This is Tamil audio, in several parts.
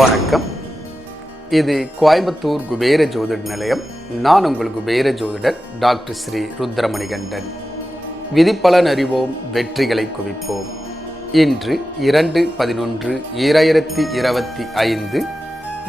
வணக்கம். இது கோயம்புத்தூர் குபேர ஜோதிட நிலையம். நான் உங்கள் குபேர ஜோதிடர் டாக்டர் ஸ்ரீ ருத்ரமணிகண்டன். விதிப்பலன் அறிவோம் வெற்றிகளை குவிப்போம். இன்று இரண்டு பதினொன்று ஈராயிரத்தி இருபத்தி ஐந்து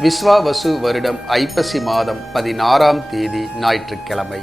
விஸ்வாவசு வருடம் ஐப்பசி மாதம் பதினாறாம் தேதி ஞாயிற்றுக்கிழமை.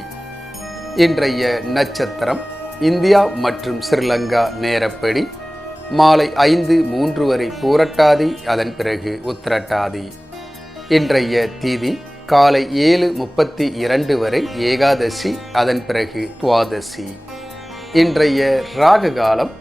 இன்றைய நட்சத்திரம் இந்தியா மற்றும் ஸ்ரீலங்கா நேரப்படி மாலை ஐந்து மூன்று வரை பூரட்டாதி அதன் பிறகு உத்திரட்டாதி. இன்றைய தீதி காலை ஏழு முப்பத்தி இரண்டு வரை ஏகாதசி அதன் பிறகு துவாதசி. இன்றைய ராகு காலம்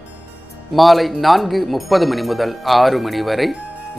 மாலை நான்கு முப்பது மணி முதல் ஆறு மணி வரை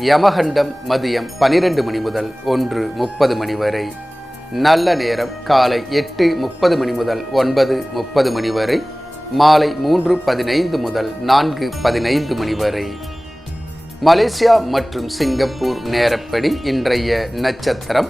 யமகண்டம் மதியம் பனிரெண்டு மணி முதல் ஒன்று முப்பது மணி வரை நல்ல நேரம் காலை எட்டு முப்பது மணி முதல் ஒன்பது முப்பது மணி வரை மாலை மூன்று பதினைந்து முதல் நான்கு பதினைந்து மணி வரை. மலேசியா மற்றும் சிங்கப்பூர் நேரப்படி இன்றைய நட்சத்திரம்.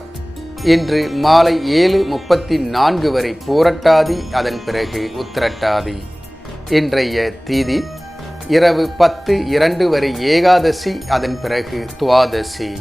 இன்று மாலை ஏழு முப்பத்தி நான்கு வரை பூரட்டாதி அதன் பிறகு உத்திரட்டாதி. இன்றைய தீதி இரவு பத்து இரண்டு வரை ஏகாதசி அதன் பிறகு துவாதசி.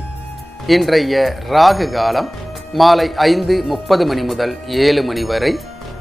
இன்றைய ராகு காலம் மாலை ஐந்து முப்பது மணி முதல் ஏழு மணி வரை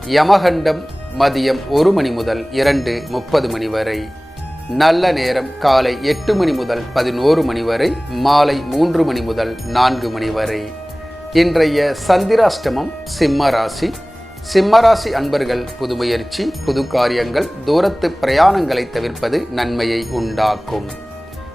யமகண்டம் மதியம் ஒரு மணி முதல் இரண்டு முப்பது மணி வரை. நல்ல நேரம் காலை எட்டு மணி முதல் பதினோரு மணி வரை மாலை மூன்று மணி முதல் நான்கு மணி வரை. இன்றைய சந்திராஷ்டமம் சிம்ம ராசி. சிம்மராசி அன்பர்கள் புது முயற்சி புது காரியங்கள் தூரத்து பிரயாணங்களை தவிர்ப்பது நன்மையை உண்டாக்கும்.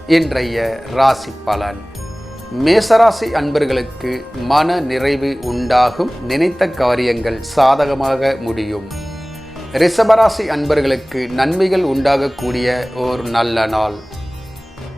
இன்றைய ராசி பலன். மேசராசி அன்பர்களுக்கு மன நிறைவு உண்டாகும். நினைத்த காரியங்கள் சாதகமாக முடியும். ரிஷபராசி அன்பர்களுக்கு நன்மைகள் உண்டாகக்கூடிய ஒரு நல்ல நாள்.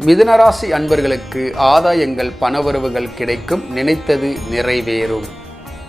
மிதுனராசி அன்பர்களுக்கு ஆதாயங்கள் பணவரவுகள் கிடைக்கும் நினைத்தது நிறைவேறும்.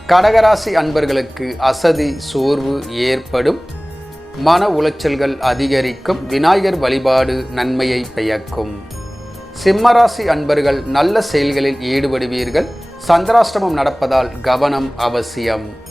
கடகராசி அன்பர்களுக்கு அசதி சோர்வு ஏற்படும். மன உளைச்சல்கள் அதிகரிக்கும். விநாயகர் வழிபாடு நன்மையை பெயக்கும் சிம்மராசி அன்பர்கள் நல்ல செயல்களில் ஈடுபடுவீர்கள். சந்திராஷ்டமம் நடப்பதால் கவனம் அவசியம்.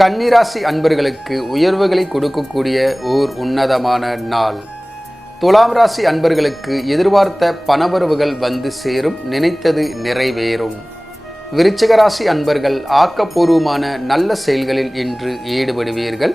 கன்னிராசி அன்பர்களுக்கு உயர்வுகளை கொடுக்கக்கூடிய ஓர் உன்னதமான நாள். துலாம் ராசி அன்பர்களுக்கு எதிர்பார்த்த பணவரவுகள் வந்து சேரும் நினைத்தது நிறைவேறும். விருச்சிகராசி அன்பர்கள் ஆக்கப்பூர்வமான நல்ல செயல்களில் இன்று ஈடுபடுவீர்கள்.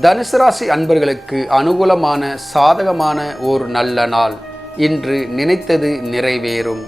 தனுசு ராசி அன்பர்களுக்கு அனுகூலமான சாதகமான ஓர் நல்ல நாள். இன்று நினைத்தது நிறைவேறும்.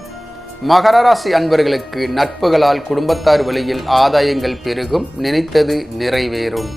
மகர ராசி அன்பர்களுக்கு நட்புகளால் குடும்பத்தார் வழியில் ஆதாயங்கள் பெருகும் நினைத்தது நிறைவேறும்.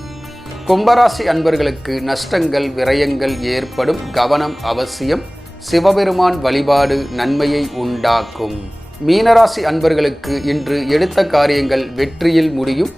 கும்பராசி அன்பர்களுக்கு நஷ்டங்கள் விரயங்கள் ஏற்படும் கவனம் அவசியம் சிவபெருமான் வழிபாடு நன்மையை உண்டாக்கும். மீனராசி அன்பர்களுக்கு இன்று எடுத்த காரியங்கள் வெற்றியில் முடியும்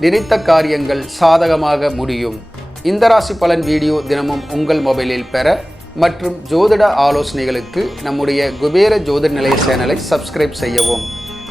நினைத்த காரியங்கள் சாதகமாக முடியும். இந்த ராசி பலன் வீடியோ தினமும் உங்கள் மொபைலில் பெற மற்றும் ஜோதிட ஆலோசனைகளுக்கு நம்முடைய குபேர ஜோதிட நிலைய சேனலை சப்ஸ்கிரைப் செய்யவும்.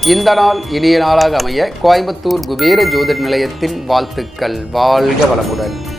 இந்த நாள் இனிய நாளாக அமைய கோயம்புத்தூர் குபேர ஜோதிட நிலையத்தின் வாழ்த்துக்கள். வாழ்க வளமுடன்.